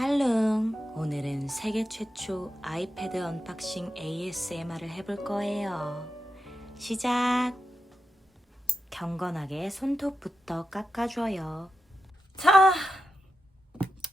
할릉! 오늘은 세계 최초 아이패드 언박싱 ASMR을 해볼 거예요. 시작! 경건하게 손톱부터 깎아줘요. 자,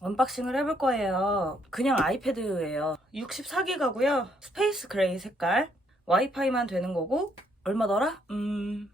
언박싱을 해볼 거예요. 그냥 아이패드예요. 64기가고요. 스페이스 그레이 색깔. 와이파이만 되는 거고 얼마더라? 음...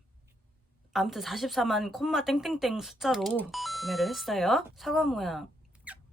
아무튼 44만 콤마 땡땡땡 숫자로 구매를 했어요. 사과 모양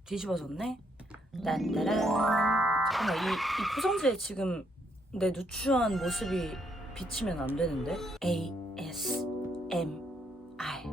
뒤집어졌네. 딴따란. 잠깐만, 이, 이 포장지에 지금 내 누추한 모습이 비치면 안 되는데? A, S, M, R.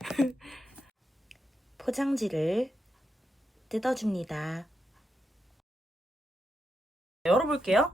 포장지를 뜯어줍니다. 열어볼게요.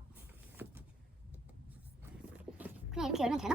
그냥 이렇게 열면 되나?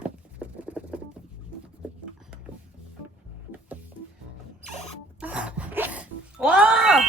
와!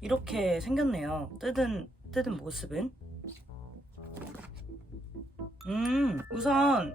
이렇게 생겼네요. 뜯은, 뜯은 모습은. 음, 우선,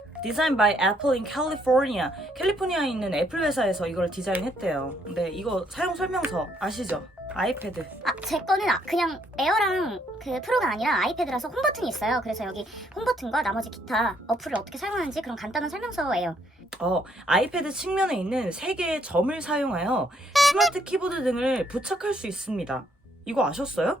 디자인 by Apple in California. 캘리포니아에 있는 애플 회사에서 이걸 디자인했대요. 근데 이거 사용 설명서 아시죠? 아이패드. 아, 제 거는 아- 그냥 에어랑 그 프로가 아니라 아이패드라서 홈 버튼이 있어요. 그래서 여기 홈 버튼과 나머지 기타 어플을 어떻게 사용하는지 그런 간단한 설명서예요. 어, 아이패드 측면에 있는 세 개의 점을 사용하여 스마트 키보드 등을 부착할 수 있습니다. 이거 아셨어요?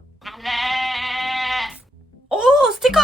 오, 스티커!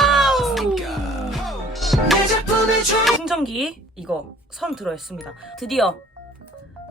충전기 이거 선 들어 있습니다. 드디어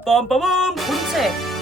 빰빠밤 본체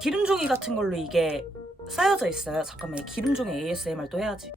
기름종이 같은 걸로 이게 쌓여져 있어요. 잠깐만 이 기름종이 ASMR도 해야지.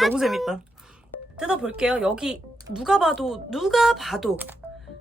너무 재밌다. 뜯어볼게요. 여기 누가 봐도 누가 봐도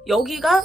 여기가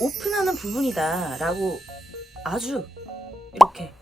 오픈하는 부분이다라고 아주 이렇게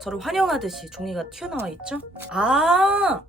저를 환영하듯이 종이가 튀어나와 있죠? 아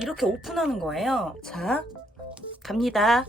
이렇게 오픈하는 거예요. 자 갑니다.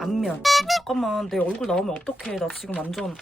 앞면. 잠깐만 내 얼굴 나오면 어떡해. 나 지금 완전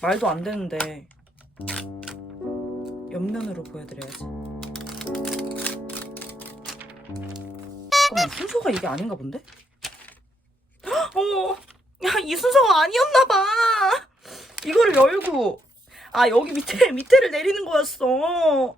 말도 안 되는데. 옆면으로 보여드려야지. 잠깐만 순서가 이게 아닌가 본데? 헉, 어머. 야이 순서가 아니었나봐. 이거를 열고. 아 여기 밑에 밑에를 내리는 거였어.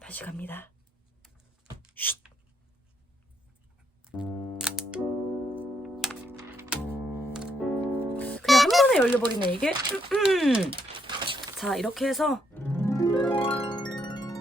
다시 갑니다 한 번에 열려버리네 이게? 자 이렇게 해서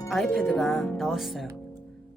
아이패드가 나왔어요.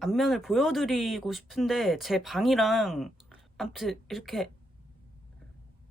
앞면을 보여드리고 싶은데 제 방이랑 아무튼 이렇게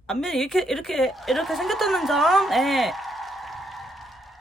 앞면이 이렇게 이렇게 이렇게 생겼다는 점 예.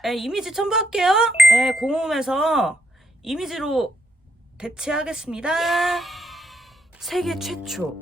예, 이미지 첨부할게요. 예, 공홈에서 이미지로 대체하겠습니다. 세계 최초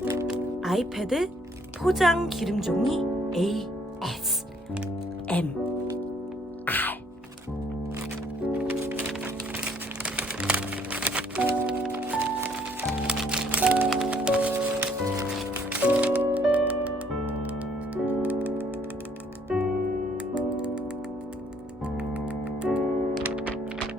아이패드 포장 기름종이 A S M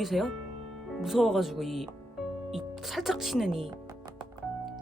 보이세요? 무서워가지고 이, 이 살짝 치는 이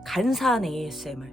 간사한 ASMR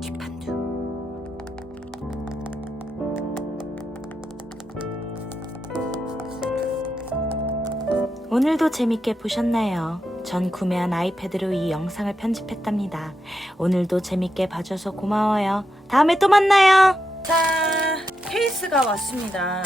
기판두 오늘도 재밌게 보셨나요? 전 구매한 아이패드로 이 영상을 편집했답니다. 오늘도 재밌게 봐줘서 고마워요. 다음에 또 만나요! 자 케이스가 왔습니다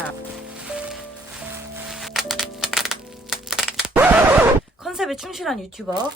컨셉에 충실한 유튜버